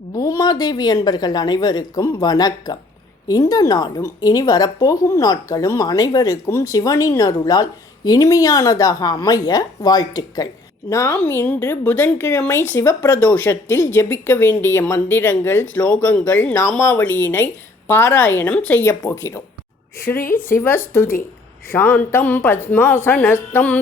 பூமாதேவி என்பர்கள் அனைவருக்கும் வணக்கம். இந்த நாளும் இனி வரப்போகும் நாட்களும் அனைவருக்கும் சிவனின் அருளால் இனிமையானதாக அமைய வாழ்த்துக்கள். நாம் இன்று புதன்கிழமை சிவப்பிரதோஷத்தில் ஜெபிக்க வேண்டிய மந்திரங்கள் ஸ்லோகங்கள் நாமாவளியினை பாராயணம் செய்யப் போகிறோம். ஸ்ரீ சிவஸ்துதி. சாந்தம் பத்மாசனஸ்தம்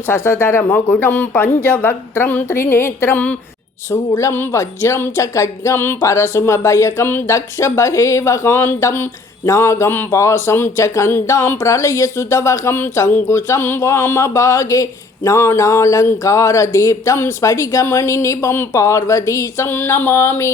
சசதரமகுடம் பஞ்சவக்திரம் திரிநேத்திரம் शूलं वज्रं च खड्गं परशुमभयकं दक्षभगेवकान्तं नागं पासं च कन्दां प्रलयसुतवहं सङ्कुशं वामभागे नानालङ्कारदीप्तं स्फटिकमणिनिभं पार्वतीशं नमामि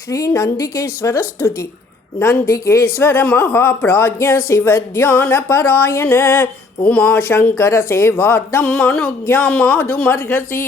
श्रीनन्दिकेश्वरस्तुति नन्दिकेश्वर महाप्राज्ञ शिवध्यानपरायण उमाशङ्करसेवार्थम् अनुज्ञां माधुमर्हसि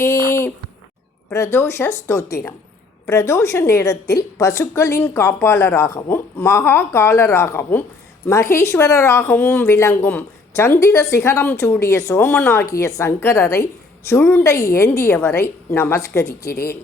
பிரதோஷ ஸ்தோத்திரம் பிரதோஷ நேரத்தில் பசுக்களின் காப்பாளராகவும் மகா காலராகவும் மகேஸ்வரராகவும் விளங்கும் சந்திர சிகரம் சூடிய சோமனாகிய சங்கரரை சுருண்டை ஏந்தியவரை நமஸ்கரிக்கிறேன்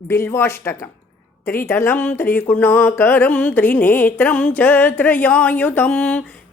பில்வாஷ்டகம் त्रिदलं त्रिगुणाकरं त्रिनेत्रं च त्रयायुधं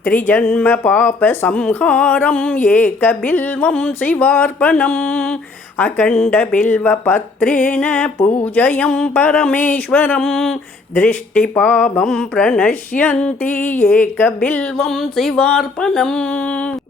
त्रिजन्मपापसंहारम् एकबिल्वं शिवार्पणम् अखण्डबिल्वपत्रेण पूजयं परमेश्वरं दृष्टिपापं प्रणश्यन्ति ஏகபில்வம் சிவார்ப்பணம்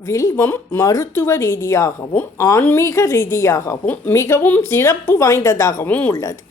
வில்வம் மருத்துவ ரீதியாகவும் ஆன்மீக ரீதியாகவும் மிகவும் சிறப்பு வாய்ந்ததாகவும் உள்ளது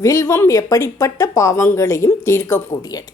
வில்வம் எப்படிப்பட்ட பாவங்களையும் தீர்க்கக்கூடியது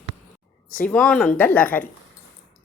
சிவானந்த லஹரி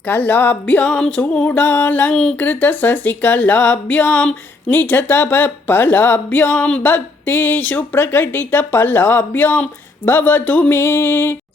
कलाभ्यां शूडालङ्कृतशशिकलाभ्यां निजतपफलाभ्यां भक्तिषु प्रकटितफलाभ्यां भवतु मे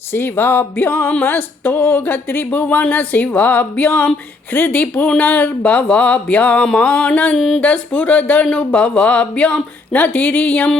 शिवाभ्यामस्तोघत्रिभुवनशिवाभ्यां हृदि पुनर्भवाभ्यामानन्दस्फुरदनुभवाभ्यां न तिरियम्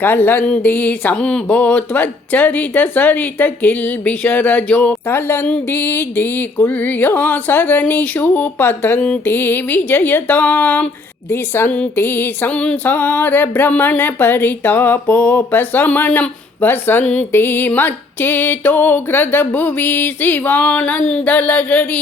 कलन्दी शम्भो त्वच्चरितसरित किल्बिषरजो तलन्दी दीकुल्या सरणिषु पतन्ति विजयतां दिशन्ति संसारभ्रमणपरितापोपशमनं। वसन्ति मच्चेतो घृतभुवि शिवानन्दलहरी।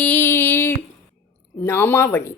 नामावळि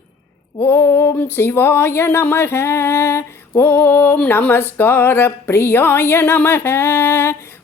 ॐ शिवाय नमः ॐ नमस्कारप्रियाय नमः।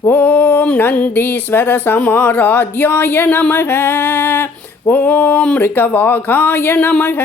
ॐ नन्दीश्वरसमाराध्याय नमः। ॐ ऋकवाघाय नमः।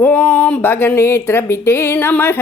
ॐ भगनेत्रभिते नमः।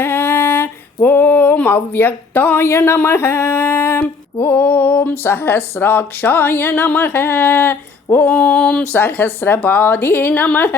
ॐ अव्यक्ताय नमः। ॐ सहस्राक्षाय नमः। ॐ सहस्रपादे नमः।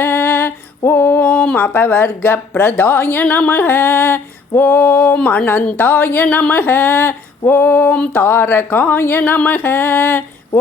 ॐ अपवर्गप्रदाय नमः। ॐ अनन्ताय नमः ॐ तारकाय नमः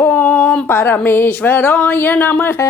ॐ परमेश्वराय नमः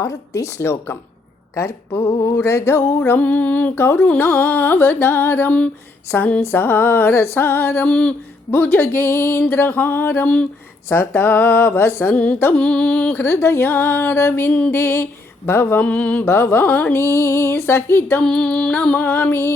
आरतिश्लोकम् कर्पूरगौरं करुणावतारं संसारसारं भुजगेन्द्रहारं सदा वसन्तं हृदयारविन्दे भवं भवानी सहितं नमामि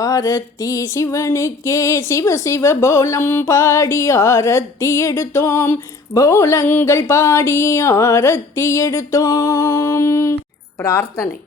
ஆரத்தி சிவனுக்கே சிவ சிவ போலம் பாடி ஆரத்தி எடுத்தோம் போலங்கள் பாடி ஆரத்தி எடுத்தோம் பிரார்த்தனை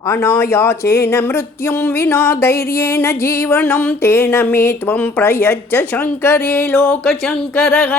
अनायाचेन मृत्युं विना धैर्येण जीवनं तेन मे त्वं प्रयच्छ शङ्करे लोकशङ्करः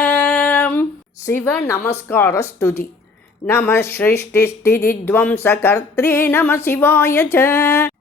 शिवनमस्कारस्तुति नमः सृष्टिस्थितिध्वंसकर्त्रे नमः शिवाय च।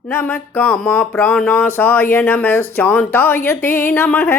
नमः कामाप्राणासाय नमः शान्ताय ते नमः